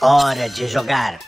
Hora de jogar.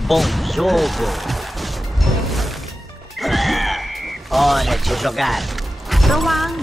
Bom jogo. Hora de jogar. Rowan.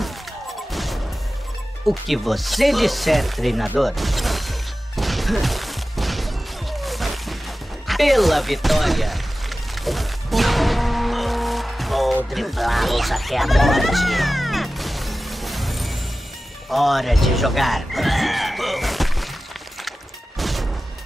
O que você disser, treinador. Pela vitória. Vou driblá-los até a morte. Hora de jogar.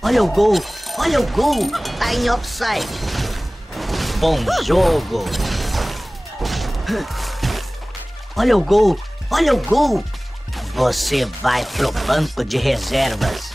Olha o gol! Olha o gol! Tá em offside. Bom jogo. Olha o gol! Olha o gol! Você vai pro banco de reservas.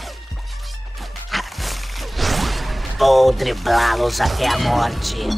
Vou driblá-los até a morte.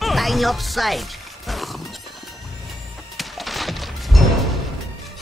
Tá em offside.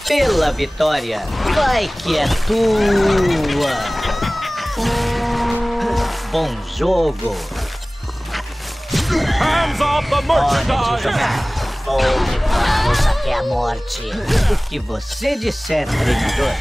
Pela vitória. Vai que é tua. Bom jogo. Hands off the Hora de merchandise! jogar. Vou driblá-los até a morte. O que você disser, treinador.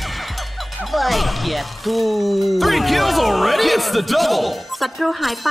Vai que é tua. Three kills already? It's the double! ศัตรูหายไป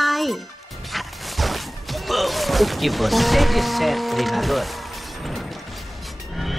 O que você disser, treinador.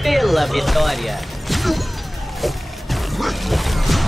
Pela vitória.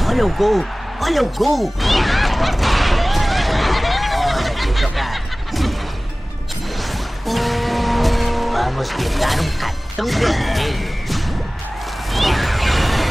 Olha o gol! Olha o gol! Hora de jogar. Vamos lhe dar um cartão vermelho.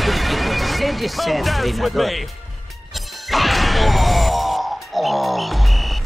O que você disser, treinador. me!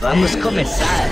Vamos começar.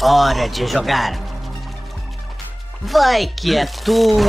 Hora de jogar. Vai que é tua.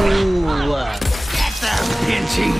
Pinchy!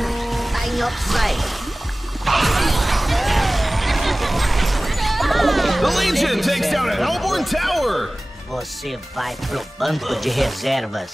Tá em. The Legion takes down a Hellborn Tower! Você vai pro banco de reservas.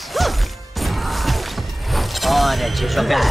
Hora de jogar.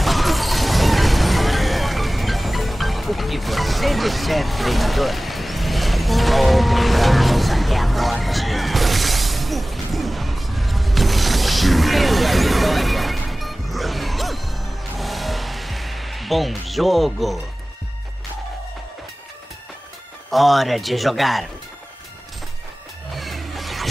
O que você disser, treinador. Driblá-los até a morte. Pela vitória. Bom jogo. Hora de jogar.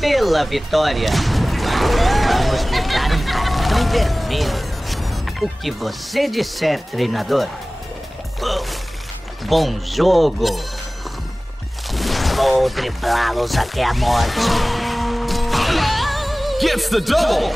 Pela vitória. Vamos dar um cartão vermelho. O que você disser, treinador. Bom jogo. Vou driblá-los até a morte. Gets the double!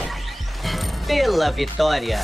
Pela vitória.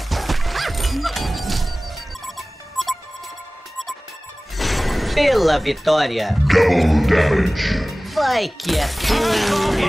Pela vitória. Double damage. Vai que é tua.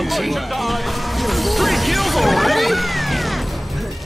Three kills already?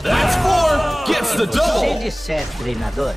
That's four! Gets the Se double! disser, treinador.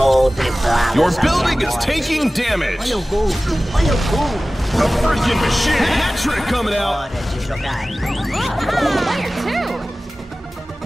Your building is taking damage! Olha o gol, olha o gol. A freaking machine! Hat trick coming out! Hora de jogar.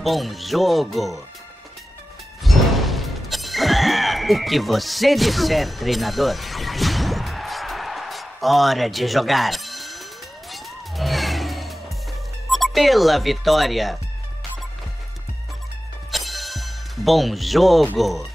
Bom jogo. O que você disser, treinador. Hora de jogar. Pela vitória. Bom jogo.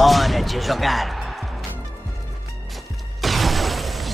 Hora de jogar.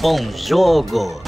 Bom jogo.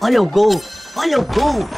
Olha o gol! Olha o gol!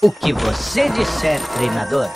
O que você disser, treinador.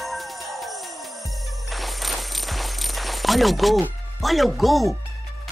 Olha o gol! Olha o gol!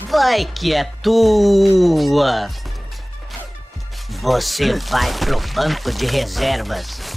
Vai que é tua! Você vai pro banco de reservas.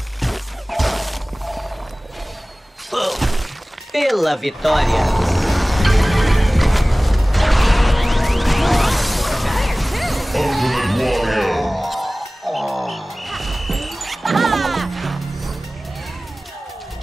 Pela vitória.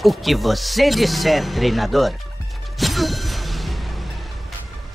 O que você disser, treinador.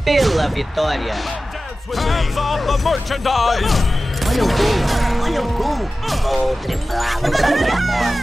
Pela vitória. Hands off the merchandise! Olha o gol! Olha o gol! Vou morte.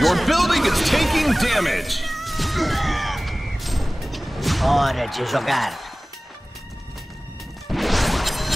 Your building is taking damage! Hora de jogar.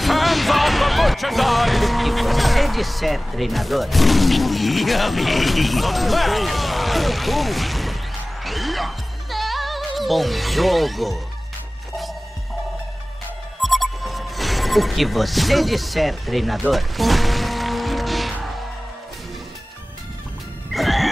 Hands off the merchandise! O que você disser, treinador. Bom jogo. O que você disser, treinador.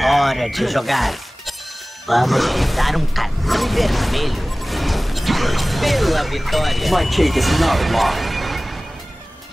Hora de jogar. Vamos lhe dar um cartão vermelho. Pela vitória. My cake is not locked.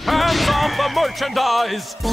Hands off the merchandise! O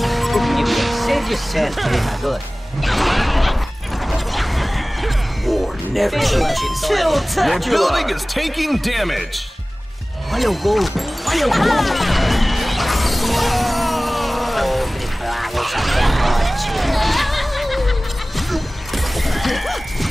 que você disser, treinador. War never changes. Your building is taking damage! Olha o gol! Olha o gol!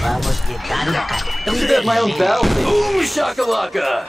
Vamos lhe dar um cartão Get my own. Ooh, shakalaka!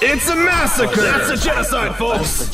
It's a massacre! That's a genocide, folks!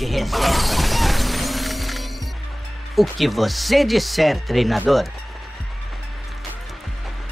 O que você disser, treinador.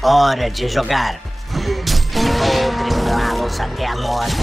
Hora de jogar. Vou driblá-los até a morte.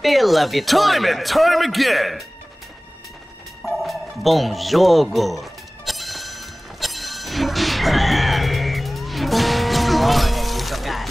Pela Time vitória. and time again! Bom jogo. Hora de jogar.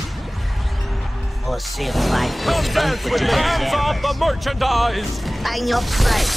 Você vai pro Come dance with de me! Hands off the merchandise! Tá your offside.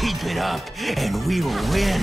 Keep it up, and we will win.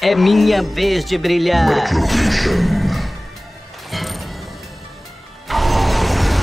É minha vez de brilhar.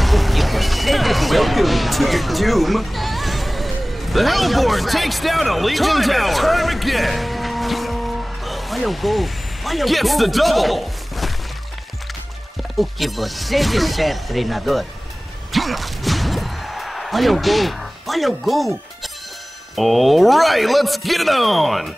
O que você disser? Welcome to your doom. The Hellborn takes down a Legion Tower! Time again! Gets the double! O que você disser, treinador. Olha o gol. Olha o gol. Alright, let's get it on!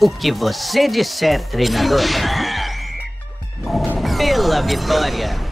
O que você disser, treinador. Pela vitória.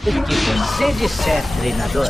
O que você disser, treinador.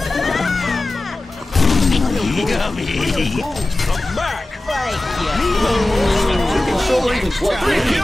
Vai que?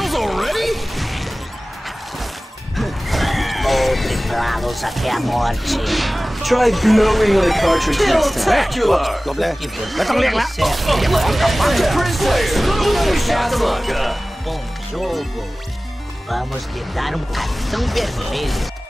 Vou driblá-los até a morte. Try blowing a cartridge next time. Princess! Ooh, shakalaka! Bom jogo. Vamos lhe dar um cartão vermelho.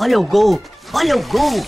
Olha o gol. Olha o gol.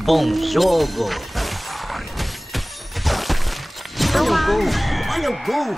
Bom jogo. Olha o gol. Olha o gol.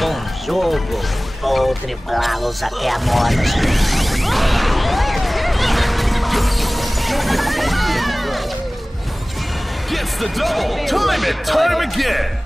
Bom jogo. Vou driblá-los até a morte. Gets the double! Time and time again!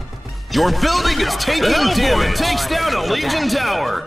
Your building is taking damage! Takes down a Legion Tower!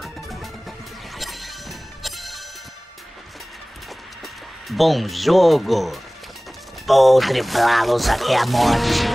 Bom jogo. Vou driblá-los até a morte.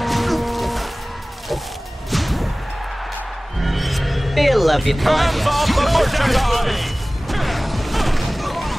Pela vitória.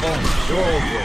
Bom jogo.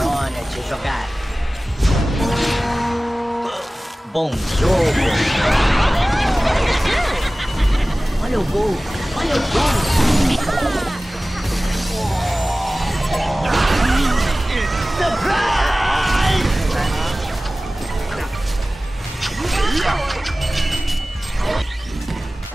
Hora de jogar. Bom jogo. Olha o gol. Olha o gol.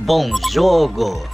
Bom jogo.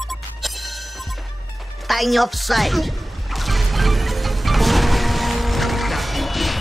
Tá em offside.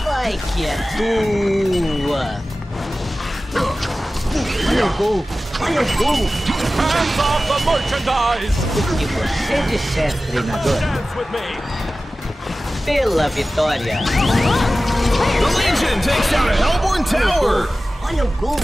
Vai que é tua. Olha o gol. Olha o gol. Hands off the merchandise! O que você disser, treinador. Pela vitória. The Legion takes down a Hellborn Tower! Olha o gol.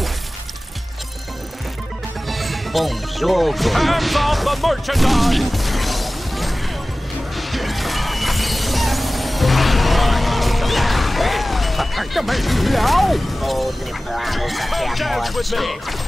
Bom jogo. Hands off the merchandise! Vou driblá-los até a morte.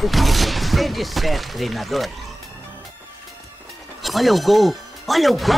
O que você disser, treinador. Olha o gol! Olha o gol!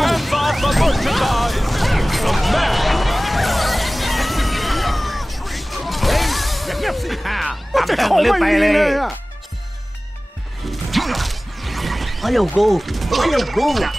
Olha o gol! Olha o gol! Tá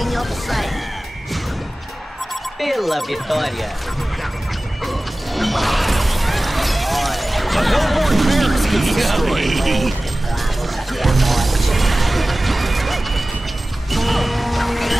em offside. Pela vitória.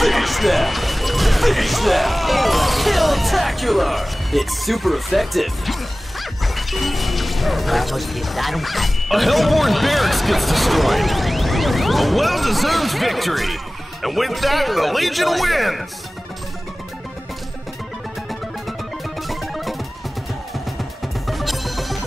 Finish them! Finish them! Spectacular! It's super effective. A Hellborn barracks gets destroyed. A well-deserved victory. And with that, the Legion wins.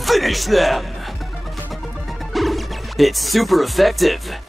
Finish them! It's super effective.